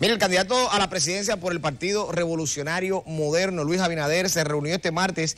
Mire, el candidato a la presidencia por el Partido Revolucionario Moderno, Luis Abinader, se reunió este martes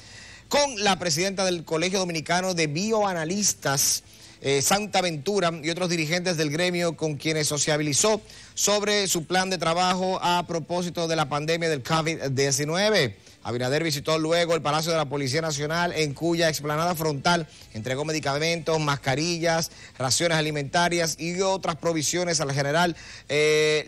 con la presidenta del Colegio Dominicano de Bioanalistas, eh, Santa Ventura, y otros dirigentes del gremio con quienes sociabilizó sobre su plan de trabajo a propósito de la pandemia del COVID-19. Abinader visitó luego el Palacio de la Policía Nacional, en cuya explanada frontal entregó medicamentos, mascarillas, raciones alimentarias y otras provisiones al general eh,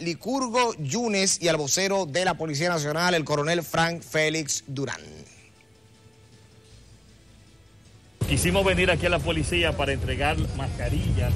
Licurgo Yunes y al vocero de la Policía Nacional, el coronel Frank Félix Durán. Quisimos venir aquí a la policía para entregar mascarillas,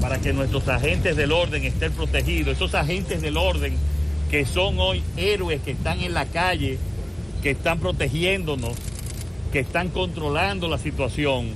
para que nuestros agentes del orden estén protegidos, esos agentes del orden que son hoy héroes que están en la calle que están protegiéndonos, que están controlando la situación.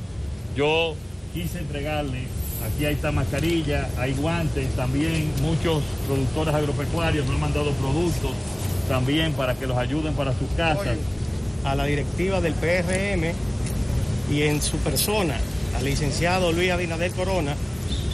Yo quise entregarle, aquí hay esta mascarilla, hay guantes, también muchos productores agropecuarios me han mandado productos también para que los ayuden para sus casas. A la directiva del PRM y en su persona, al licenciado Luis Abinader Corona,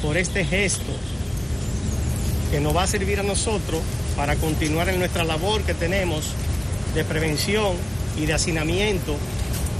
por este gesto que nos va a servir a nosotros para continuar en nuestra labor que tenemos de prevención y de hacinamiento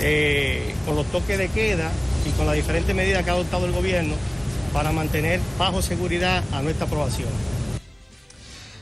eh, con los toques de queda y con las diferentes medidas que ha adoptado el gobierno para mantener bajo seguridad a nuestra aprobación.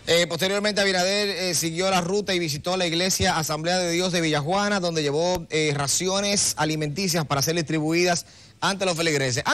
Eh, posteriormente, Abinader eh, siguió la ruta y visitó la iglesia Asamblea de Dios de Villajuana, donde llevó raciones alimenticias para ser distribuidas ante los feligreses.